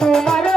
তোমার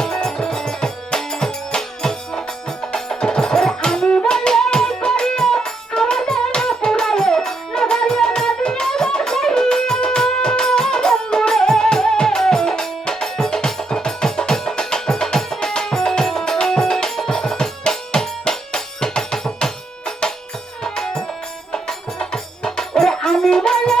I'm in love.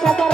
Gracias.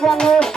জানে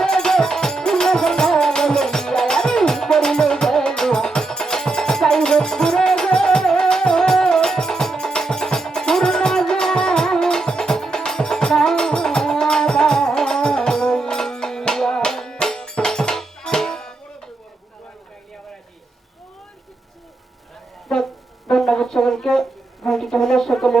সকলকে ভুলটিতে হলে সকলে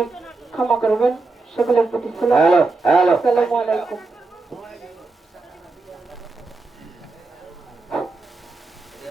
ক্ষমা করবেন সকলের প্রতি সালাম। আসসালামু আলাইকুম।